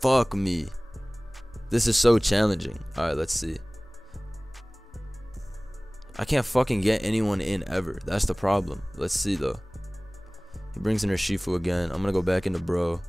Fuck me. This is so challenging. Alright, let's see. I can't fucking get anyone in ever. That's the problem. Let's see though. He brings in Urshifu again. I'm gonna go back into bro.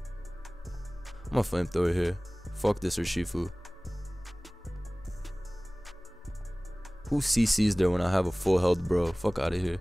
I'm a flamethrower here. Fuck this Urshifu. Who CCs there when I have a full health bro? Fuck out of here.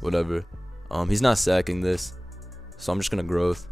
Whatever. Um, he's not sacking this. So I'm just gonna growth.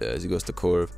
Yeah, as he goes to Corv.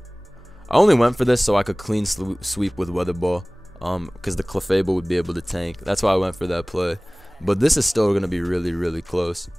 I only went for this so I could clean sweep with Weather Ball. Um, because the Clefable would be able to tank. That's why I went for that play. But this is still gonna be really, really close.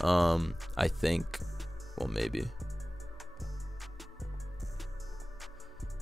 Um, I think. Well, maybe.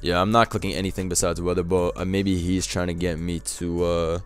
Yeah, I'm not clicking anything besides Weather Ball. Uh, maybe he's trying to get me to, uh...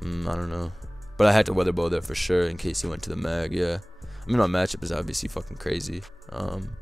Mm, I don't know. But I had to Weather Ball there for sure in case he went to the mag, yeah. I mean, my matchup is obviously fucking crazy. Um,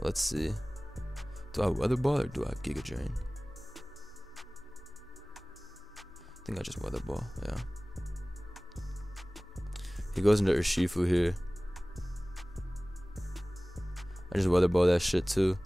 let's see. Do I Weather Ball or do I Giga Drain? I think I just Weather Ball, yeah. He goes into Urshifu here. I just Weather Ball that shit too.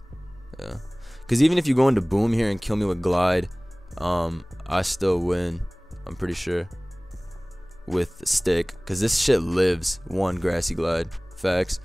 Yeah. Because even if you go into Boom here and kill me with Glide, um, I still win. I'm pretty sure with stick. Because this shit lives one grassy glide. Facts.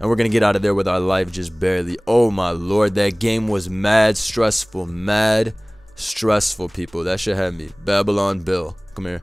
And we're gonna get out of there with our life just barely. Oh my lord that game was mad stressful mad stressful people. That shit had me. Babylon bill. Come here.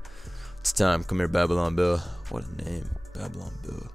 It's time. Come here babylon bill. What a name. Babylon bill.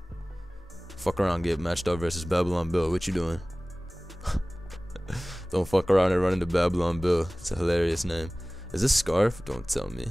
Fuck around get matched up versus babylon bill. What you doing don't fuck around and run into babylon bill it's a hilarious name is this scarf don't tell me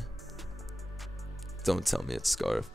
don't tell me it's Scarf.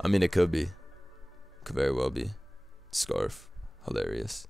I mean, it could be. Could very well be. Scarf. Hilarious.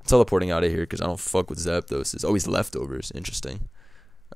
I'm teleporting out of here because I don't fuck with Zapdos. It's always leftovers. Interesting.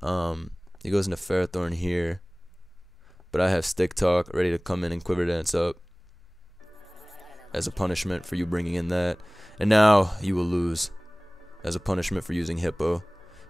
Um, he goes into Ferrothorn here. But I have Stick Talk ready to come in and Quiver Dance up. As a punishment for you bringing in that. And now you will lose. As a punishment for using Hippo.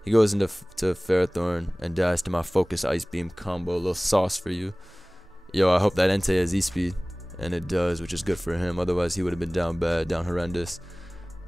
He goes into to Ferrothorn and dies to my Focus Ice Beam combo. A little sauce for you. Yo, I hope that Entei has E-Speed. And it does, which is good for him. Otherwise, he would have been down bad, down horrendous.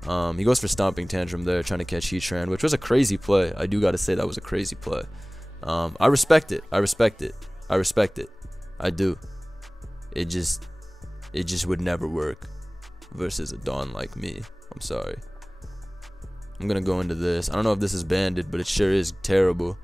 Um, he goes for Stomping Tantrum there, trying to catch Heatran, which was a crazy play. I do got to say that was a crazy play. Um, I respect it. I respect it. I respect it. I do. It just, it just would never work versus a Dawn like me. I'm sorry. I'm gonna go into this. I don't know if this is banded, but it sure is terrible.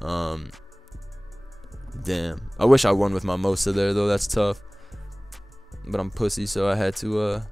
Um, Damn. I wish I won with my Mosa there though. That's tough. But I'm pussy, so I had to uh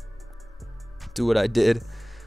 do what I did.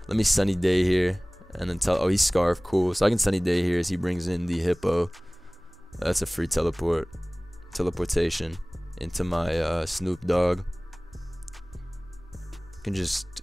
Let me sunny day here. And then tell oh he's scarf, cool. So I can sunny day here as he brings in the hippo. That's a free teleport. Teleportation into my uh, Snoop Dogg. Can just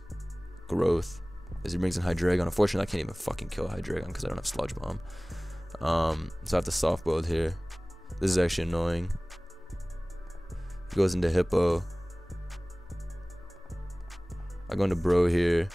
growth as he brings in Hydreigon. Unfortunately, I can't even fucking kill Hydreigon because I don't have Sludge Bomb. Um, so I have to soft build here. This is actually annoying. He goes into Hippo. I go into Bro here.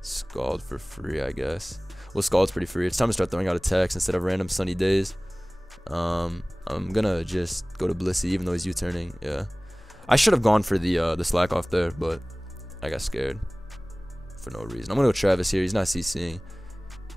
Scald for free, I guess. Well, Scald's pretty free. It's time to start throwing out attacks instead of random sunny days. Um, I'm gonna just go to Blissey, even though he's U-turning. Yeah, I should have gone for the uh, the slack off there, but I got scared for no reason. I'm gonna go Travis here. He's not CCing.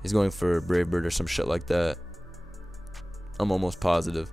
He's going for Brave Bird or some shit like that. I'm almost positive.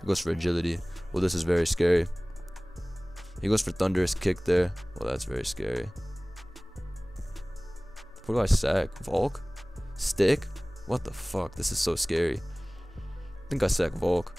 He goes for agility. Well, this is very scary. He goes for thunderous kick there. Well, that's very scary. What do I sack? Volk? Stick? What the fuck? This is so scary. I think I sack Volk.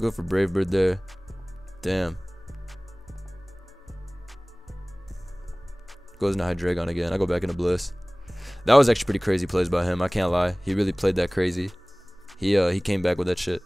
Go for Brave Bird there. Damn. Goes into Hydreigon again. I go back into Bliss. That was actually pretty crazy plays by him. I can't lie. He really played that crazy. He uh he came back with that shit.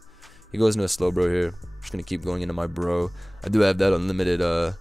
He goes into a Slowbro here. Just gonna keep going into my bro. I do have that unlimited uh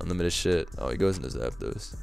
unlimited shit. Oh, he goes into Zapdos.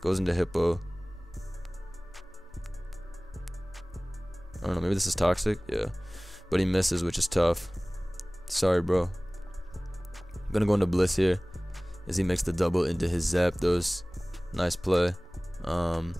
Goes into Hippo. I don't know, maybe this is toxic? Yeah. But he misses, which is tough. Sorry, bro. I'm gonna go into Bliss here as he makes the double into his Zapdos. Nice play. Um,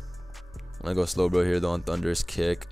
I'm gonna go Slowbro here though on Thunderous Kick.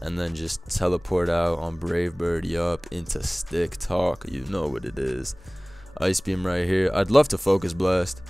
And then just teleport out on Brave Bird, yup, into Stick Talk. You know what it is. Ice Beam right here. I'd love to Focus Blast.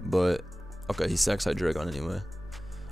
But, okay, he sacks Hydreigon anyway.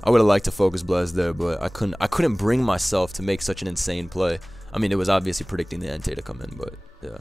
I would have liked to Focus Blast there, but I couldn't I couldn't bring myself to make such an insane play. I mean, it was obviously predicting the Entei to come in, but, yeah.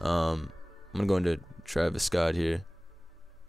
Um, I'm going to go into Travis Scott here.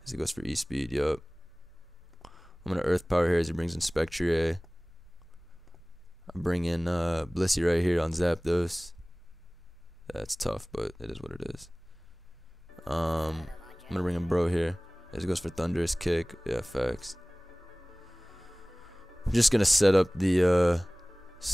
As he goes for E-Speed, yup. I'm going to Earth Power here as he brings in Spectrier. I bring in uh, Blissey right here on Zapdos. That's tough, but it is what it is. Um, I'm going to bring in Bro here as he goes for Thunderous Kick. Yeah, facts. I'm just going to set up the... Uh,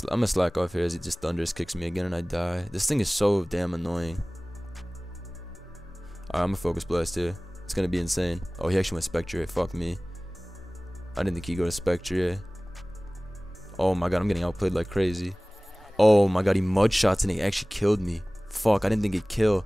I'm going to slack off here as he just Thunderous Kicks me again and I die. This thing is so damn annoying. Alright, I'm to Focus Blast here. It's to be insane. Oh, he actually went Spectrier. Fuck me. I didn't think he'd go to Spectrier. Oh my god, I'm getting outplayed like crazy. Oh my god, he mud shots and he actually killed me. Fuck, I didn't think he'd kill.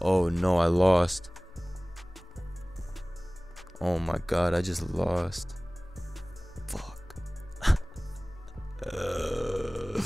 Oh no, I lost. Oh my god, I just lost. Fuck. uh,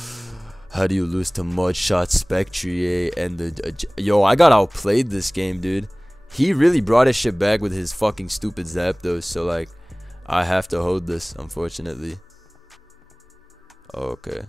how do you lose to Mudshot, Spectrier, and the... Uh, yo, I got outplayed this game, dude. He really brought his shit back with his fucking stupid Zapdos, so like... I have to hold this, unfortunately. Okay.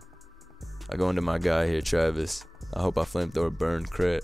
I go into my guy here, Travis. I hope I flamethrower burn crit.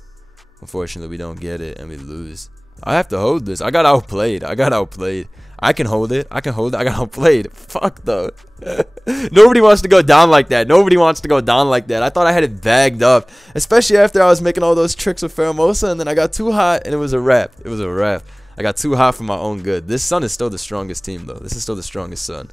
Unfortunately, we don't get it and we lose. I have to hold this. I got outplayed. I got outplayed. I can hold it. I can hold it. I got outplayed. Fuck though. Nobody wants to go down like that. Nobody wants to go down like that. I thought I had it bagged up, especially after I was making all those tricks with Pheromosa, and then I got too hot, and it was a wrap. It was a wrap. I got too hot for my own good. This Sun is still the strongest team, though. This is still the strongest Sun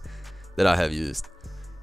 that I have used.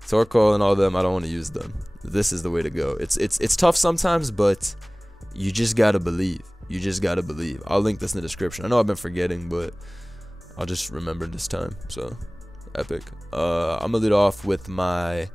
Torkoal and all them, I don't want to use them. This is the way to go. It's it's it's tough sometimes, but you just gotta believe. You just gotta believe. I'll link this in the description. I know I've been forgetting, but I'll just remember this time. So epic. Uh, I'm gonna lead off with my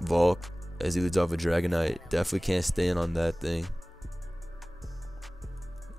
Volk as he leads off with Dragonite. Definitely can't stand on that thing.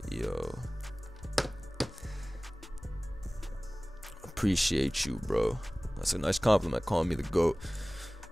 Yo. Appreciate you, bro. That's a nice compliment calling me the GOAT.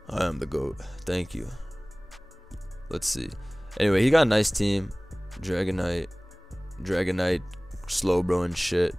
I am the GOAT. Thank you. Let's see. Anyway, he got a nice team. Dragonite. Dragonite. Slowbro and shit.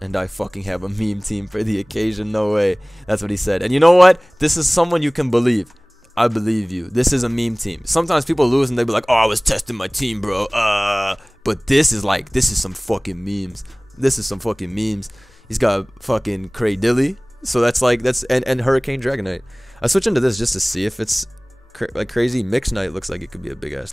And I fucking have a meme team for the occasion. No way. That's what he said. And you know what? This is someone you can believe. I believe you. This is a meme team. Sometimes people lose and they be like, oh, I was testing my team, bro. Uh, but this is like, this is some fucking memes. This is some fucking memes. He's got fucking Cradily. So that's like that's and, and Hurricane Dragonite. I switch into this just to see if it's cra like crazy. Mix Knight looks like it could be a big ass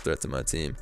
threat to my team.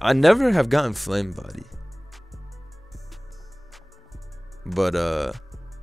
I never have gotten Flame Body, but uh,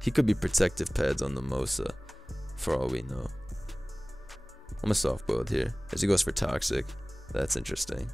he could be protective pads on the Mosa, for all we know. I'm a soft-boiled here as he goes for Toxic. That's interesting.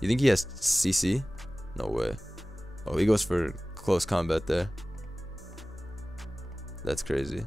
You think he has CC? No way. Oh, he goes for close combat there. That's crazy.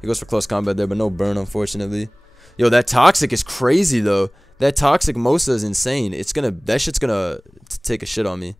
He goes for close combat there, but no burn, unfortunately. Yo, that toxic is crazy though. That toxic Mosa is insane. It's gonna that shit's gonna take a shit on me.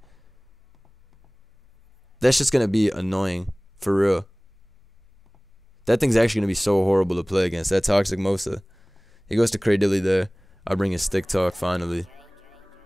That shit's gonna be annoying for real. That thing's actually gonna be so horrible to play against. That toxic Mosa. He goes to Cradily there. I bring his stick talk finally.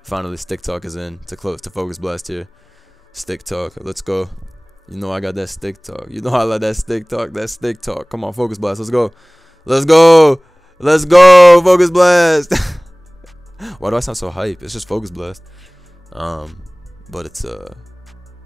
Finally, stick talk is in to close to focus blast here. Stick talk. Let's go. You know I got that stick talk. You know I like that stick talk. That stick talk. Come on, focus blast. Let's go. Let's go. Let's go. Focus blast. Why do I sound so hype? It's just focus blast. Um, but it's uh,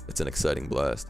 it's an exciting blast.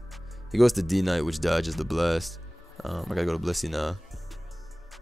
He goes to D Knight, which dodges the blast. Um, I gotta go to Blissey now,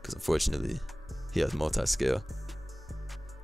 because unfortunately, he has multi-scale.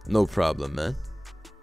No problem, man.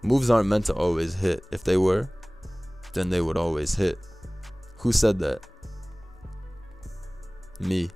Moves aren't meant to always hit. If they were, then they would always hit. Who said that? Me.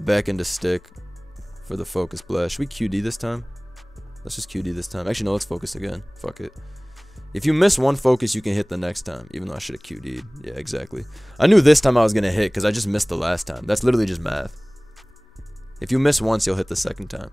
Back into stick for the focus blast. Should we QD this time? Let's just QD this time. Actually, no, let's focus again. Fuck it. If you miss one focus, you can hit the next time. Even though I should have QD'd. Yeah, exactly. I knew this time I was going to hit because I just missed the last time. That's literally just math. If you miss once, you'll hit the second time.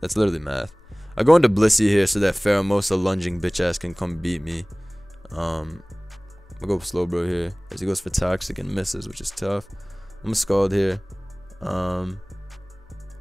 That's literally math. I go into Blissey here so that Pheromosa lunging bitch ass can come beat me. Um, I'll go Slowbro here as he goes for Toxic and misses, which is tough. I'm a Scald here. Um,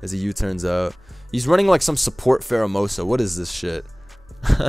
as he U-turns out. He's running like some support Pheromosa. What is this shit?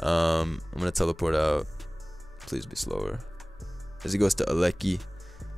um, I'm gonna teleport out. Please be slower. As he goes to Aleki,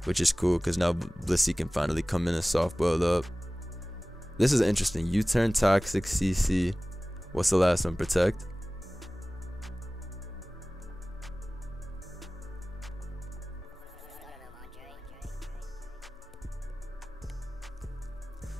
which is cool because now Blissey can finally come in and soft boiled up. This is interesting. U-turn toxic CC. What's the last one? Protect.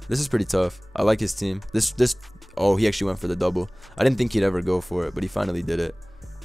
This is pretty tough. I like his team. This this oh he actually went for the double. I didn't think he'd ever go for it, but he finally did it.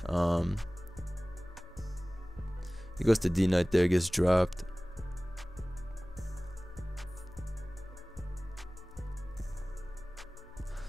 Um, he goes to D Knight there, gets dropped.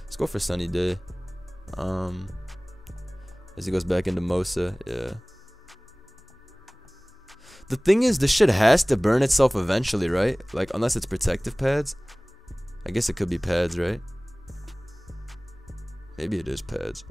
Let's go for Sunny Day. Um, as he goes back into Mosa, yeah. The thing is, this shit has to burn itself eventually, right? Like, unless it's protective pads. I guess it could be pads, right? Maybe it is pads.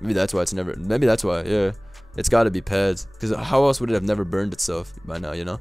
Maybe that's why it's never. Maybe that's why. Yeah, it's got to be pads. Cause how else would it have never burned itself by now? You know.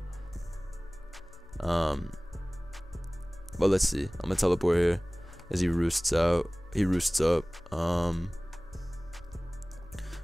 Um. But let's see. I'm gonna teleport here as he roosts out. He roosts up. Um.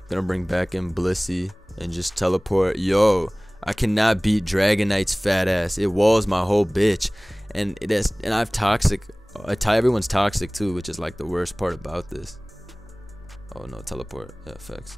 Gonna bring back in Blissey and just teleport. Yo, I cannot beat Dragonite's fat ass. It walls my whole bitch and it is and I've toxic I tie everyone's toxic too, which is like the worst part about this. Oh no, teleport effects.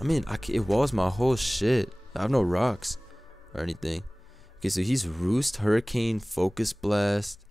I mean, I it walls my whole shit. I have no rocks or anything. Okay, so he's roost, hurricane, focus blast.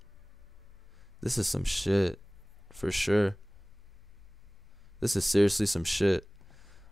This is some shit for sure. This is seriously some shit.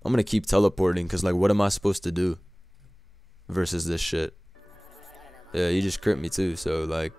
I'm gonna keep teleporting because like, what am I supposed to do? Versus this shit. Yeah, you just crit me too, so like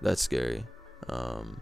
that's scary. Um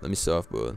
Let me softball.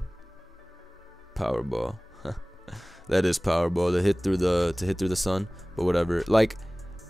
Powerball. that is powerball to hit through the to hit through the sun, but whatever. Like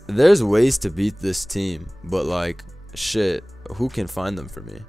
there's ways to beat this team, but like shit, who can find them for me?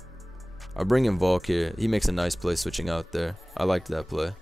I'll bring in Volk here. He makes a nice play switching out there. I liked that play.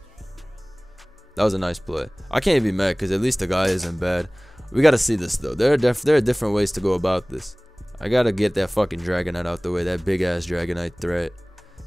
That was a nice play. I can't be mad because at least the guy isn't bad. We gotta see this though. There are there are different ways to go about this. I gotta get that fucking Dragonite out the way. That big ass Dragonite threat.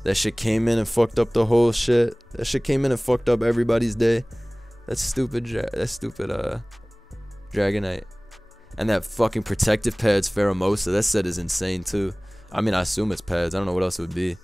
That shit came in and fucked up the whole shit. That shit came in and fucked up everybody's day. That's stupid. That stupid uh Dragonite. And that fucking protective pads Pheromosa. That set is insane too. I mean, I assume it's pads. I don't know what else it would be.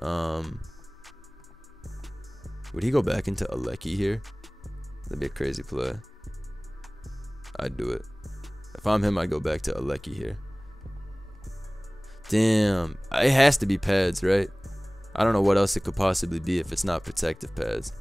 Um, would he go back into Aleki here? That'd be a crazy play. I'd do it. If I'm him, I'd go back to Aleki here. Damn. It has to be pads, right? I don't know what else it could possibly be if it's not protective pads.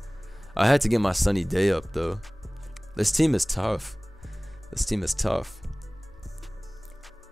I had to get my sunny day up, though. This team is tough. This team is tough.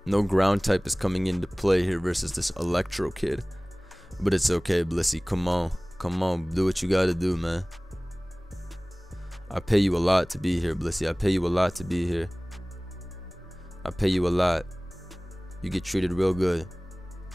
No ground type is coming into play here versus this Electro kid. But it's okay, Blissey. Come on. Come on, do what you gotta do, man. I pay you a lot to be here, Blissey. I pay you a lot to be here. I pay you a lot. You get treated real good.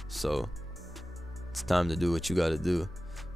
So, it's time to do what you gotta do.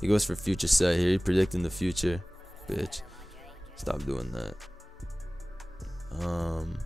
He goes for future sight here. He predicting the future. Bitch. Stop doing that. Um,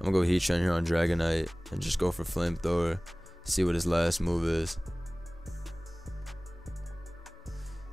I'm gonna go Heatran here on Dragonite and just go for Flamethrower. See what his last move is.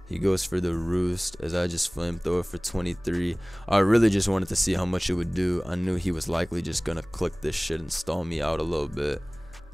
He goes for the roost as I just flamethrower for 23. I really just wanted to see how much it would do. I knew he was likely just gonna click this shit and stall me out a little bit.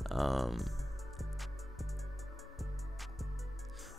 Um,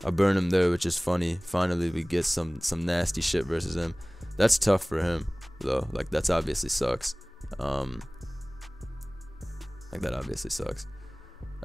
I burn him there, which is funny. Finally, we get some some nasty shit versus him. That's tough for him, though. Like that's obviously sucks. Um, like that obviously sucks.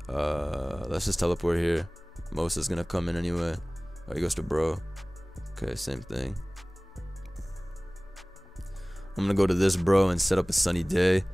Uh, let's just teleport here. Mosa's gonna come in anyway. Oh, he goes to bro. Okay, same thing. I'm gonna go to this bro and set up a sunny day.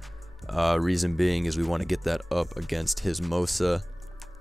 Uh, reason being is we want to get that up against his Mosa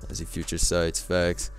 as he future sights facts.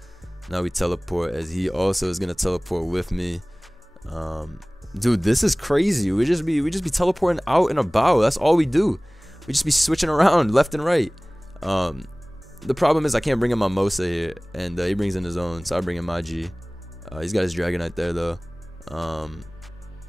Now we teleport as he also is gonna teleport with me. Um, dude, this is crazy. We just be we just be teleporting out and about. That's all we do. We just be switching around left and right. Um, the problem is I can't bring in my Mosa here, and uh, he brings in his own, so I bring in my G. Uh, he's got his Dragonite there though, um,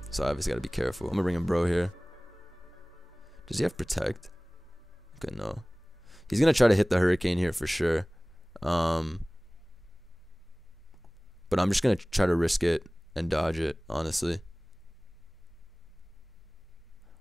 so I obviously gotta be careful. I'm gonna bring him Bro here. Does he have Protect? Okay, no. He's gonna try to hit the Hurricane here for sure. Um, but I'm just gonna try to risk it and dodge it, honestly.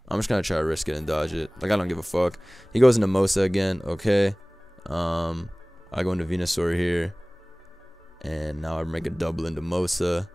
I'm just gonna try to risk it and dodge it. Like I don't give a fuck. He goes into Mosa again, okay. Um I go into Venusaur here. And now I make a double into Mosa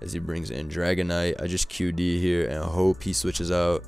as he brings in Dragonite. I just QD here and hope he switches out.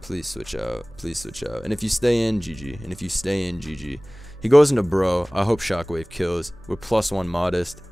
Please switch out. Please switch out. And if you stay in, GG. And if you stay in, GG. He goes into Bro. I hope Shockwave kills. We're plus one modest.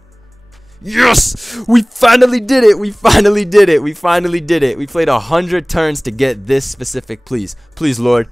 Yes! We finally did it! We finally did it! We finally did it! We played a hundred turns to get this specific. Please. Please, Lord.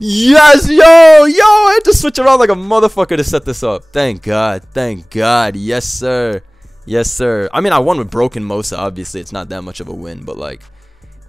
Yes! Yo! Yo! I had to switch around like a motherfucker to set this up. Thank God. Thank God. Yes, sir. Yes, sir. I mean, I won with Broken Mosa. Obviously, it's not that much of a win, but like,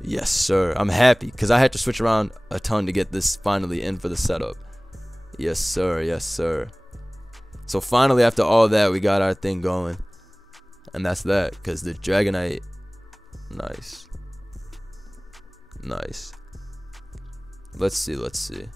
yes, sir. I'm happy because I had to switch around a ton to get this finally in for the setup. Yes, sir. Yes, sir. So finally, after all that, we got our thing going. And that's that, because the Dragonite, nice. Nice. Let's see, let's see.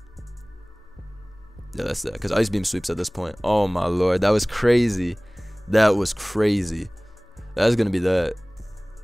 Yeah, that's that, because Ice Beam sweeps at this point. Oh my lord, that was crazy. That was crazy. That's to be that.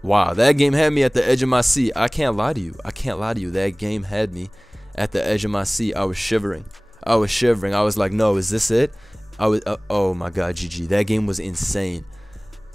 Wow, that game had me at the edge of my seat. I can't lie to you. I can't lie to you. That game had me at the edge of my seat. I was shivering. I was shivering. I was like, no, is this it? I was, uh, oh my god, GG. That game was insane.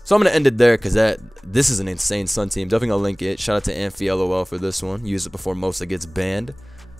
So I'm gonna end it there because that this is an insane Sun team. Definitely gonna link it. Shout out to Amphi LOL for this one. Use it before Mosa gets banned.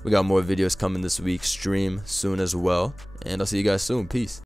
We got more videos coming this week. Stream soon as well. And I'll see you guys soon. Peace.